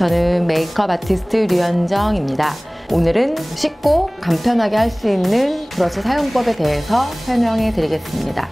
저는 메이크업 아티스트 류현정입니다. 오늘은 쉽고 간편하게 할 수 있는 브러쉬 사용법에 대해서 설명해 드리겠습니다.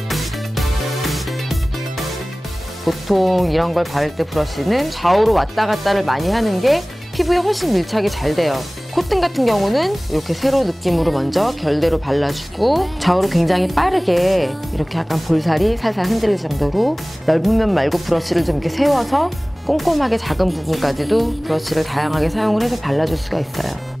보통 이런 걸 바를 때 브러쉬는 좌우로 왔다 갔다를 많이 하는 게 피부에 훨씬 밀착이 잘 돼요. 코튼 같은 경우는 이렇게 세로 느낌으로 먼저 결대로 발라주고 좌우로 굉장히 빠르게 이렇게 약간 볼살이 살살 흔들릴 정도로 넓은 면 말고 브러쉬를 좀 이렇게 세워서 꼼꼼하게 작은 부분까지도 브러쉬를 다양하게 사용을 해서 발라줄 수가 있어요.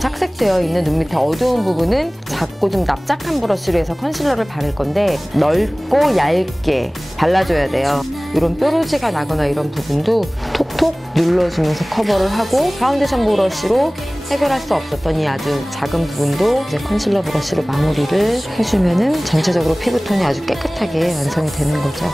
착색되어 있는 눈 밑에 어두운 부분은 작고 좀 납작한 브러쉬로 해서 컨실러를 바를 건데 넓고 얇게 발라줘야 돼요. 이런 뾰루지가 나거나 이런 부분도 톡 톡 눌러주면서 커버를 하고 파운데이션 브러쉬로 해결할 수 없었던 이 아주 작은 부분도 이제 컨실러 브러쉬로 마무리를 해주면은 전체적으로 피부톤이 아주 깨끗하게 완성이 되는 거죠.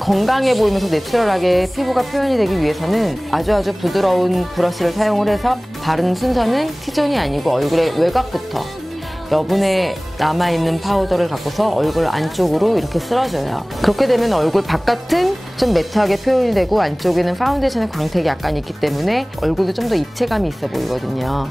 건강해 보이면서 내추럴하게 피부가 표현이 되기 위해서는 아주 아주 부드러운 브러쉬를 사용을 해서 바른 순서는 T존이 아니고 얼굴의 외곽부터 여분에 남아있는 파우더를 갖고서 얼굴 안쪽으로 이렇게 쓸어줘요. 그렇게 되면 얼굴 바깥은 좀 매트하게 표현이 되고 안쪽에는 파운데이션의 광택이 약간 있기 때문에 얼굴도 좀 더 입체감이 있어 보이거든요.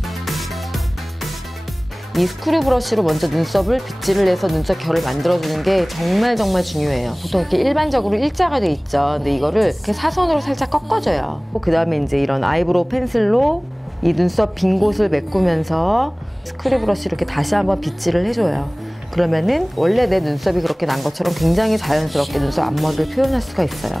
이 스크류 브러쉬로 먼저 눈썹을 빗질을 해서 눈썹 결을 만들어주는 게 정말 정말 중요해요. 보통 이렇게 일반적으로 일자가 돼 있죠. 근데 이거를 이렇게 사선으로 살짝 꺾어줘요. 그 다음에 이제 이런 아이브로우 펜슬로 이 눈썹 빈 곳을 메꾸면서 스크류 브러쉬 이렇게 다시 한번 빗질을 해줘요. 그러면은 원래 내 눈썹이 그렇게 난 것처럼 굉장히 자연스럽게 눈썹 앞머리를 표현할 수가 있어요.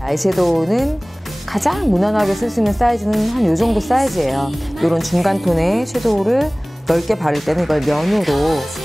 아이섀도우는 가장 무난하게 쓸 수 있는 사이즈는 한 이 정도 사이즈예요. 이런 중간 톤의 섀도우를 넓게 바를 때는 이걸 면으로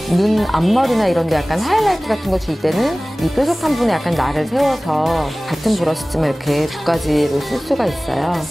눈 앞머리나 이런 데 약간 하이라이트 같은 거 줄 때는 이 뾰족한 부분에 약간 날을 세워서 같은 브러쉬지만 이렇게 두 가지로 쓸 수가 있어요.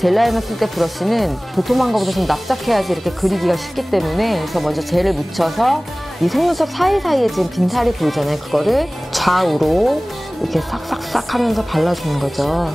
젤 라이너 쓸 때 브러쉬는 보통한 것보다 좀 납작해야지 이렇게 그리기가 쉽기 때문에 그래서 먼저 젤을 묻혀서 이 속눈썹 사이사이에 지금 빈살이 보이잖아요. 그거를 좌우로 이렇게 싹싹싹 하면서 발라주는 거죠.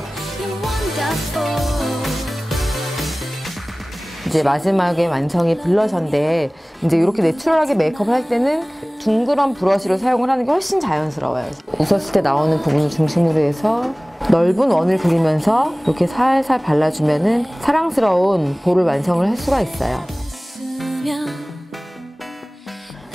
이제 마지막에 완성이 블러셔인데 이제 이렇게 내추럴하게 메이크업을 할 때는 둥그런 브러쉬를 사용을 하는 게 훨씬 자연스러워요. 웃었을 때 나오는 부분을 중심으로 해서 넓은 원을 그리면서 이렇게 살살 발라주면 은 사랑스러운 볼을 완성을 할 수가 있어요.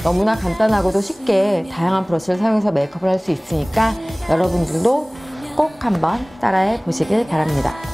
너무나 간단하고도 쉽게 다양한 브러쉬를 사용해서 메이크업을 할 수 있으니까 여러분들도 꼭 한번 따라해 보시길 바랍니다.